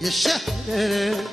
Yaşa. Hı.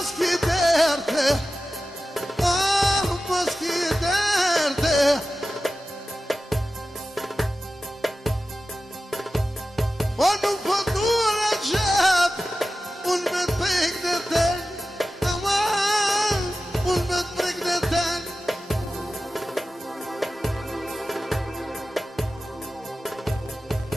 Yaz giderdi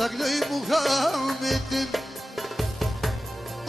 تقلي مخامد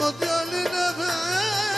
مضيال نبات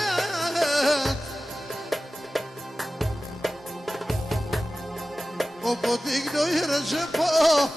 وبدك نوير جبا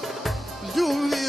جولي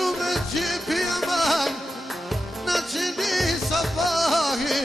نوبت پیمان نچلی سباهی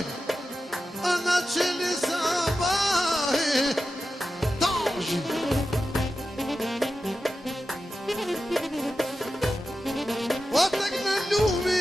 نچلی سباهی تاج وطن نوبت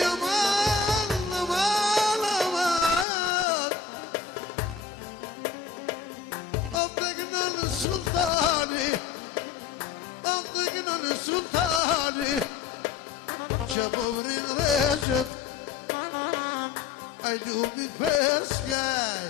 عجوبي بسكاي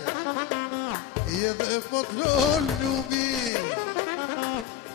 يضيف مطلول نوبي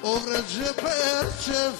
ورجب ارشف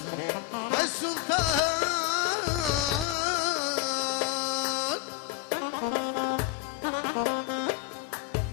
السلطان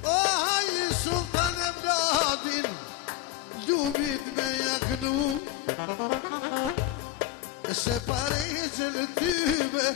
هاي سلطان بلادي دوبي ما يقنو سباريز التيبه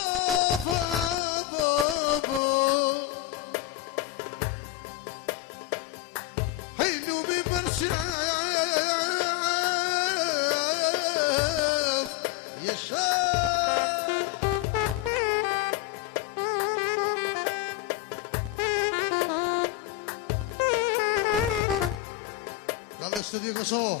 questo dico so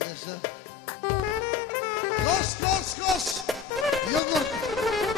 Adesso. Cos, cos, cos! Io guardo.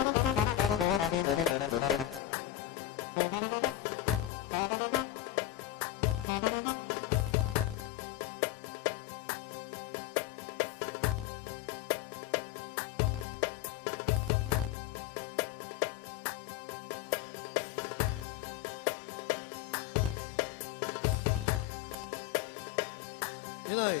Vira aí.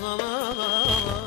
Lá, lá, lá, lá.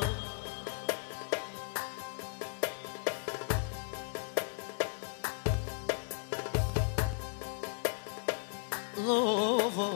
Louvo,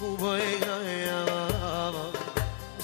o bem ganhava,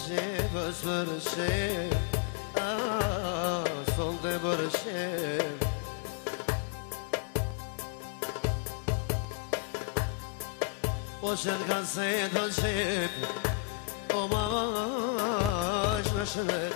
Jevas para cheio, ah, sol de para cheio. Oşer kase taşıp, o maaş başını.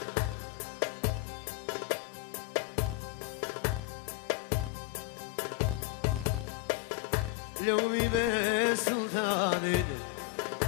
Ljubi me sultanin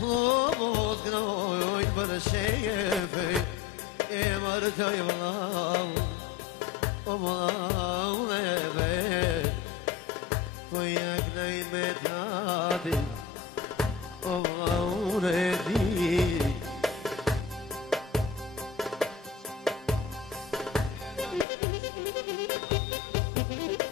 Lomot gnojn për shefe E marë të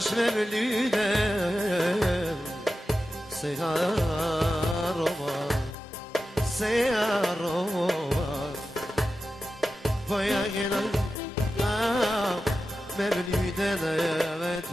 Taş mevlüdem Seharova Seharova Baya gelen Mevlüden evet.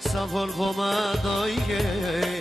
Safol boma doyge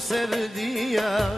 Sevdiya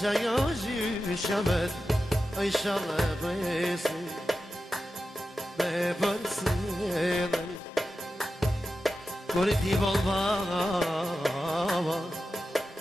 Şayajı şamet Ayşale besi Me parsinen Koriti volvava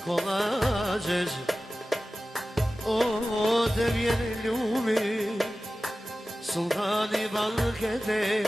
Kolađež O devjen ljubi Sultani balkete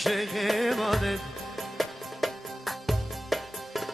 Chez mon âme,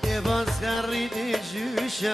et votre carité juge,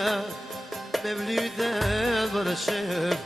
de l'huile d'un vrai chef.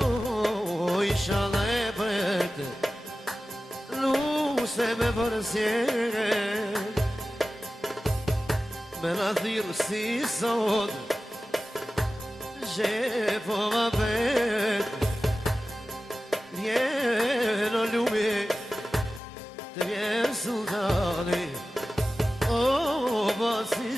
Oh, il me faire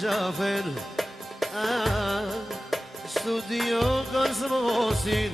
basi Jafer Ah, studio Cosmosin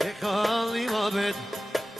E kali vabet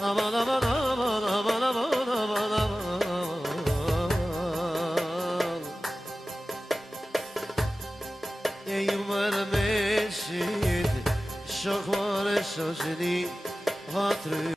Aman aman aman aman aman aman aman Ey umar meşid Şokvar şaşini Hatırı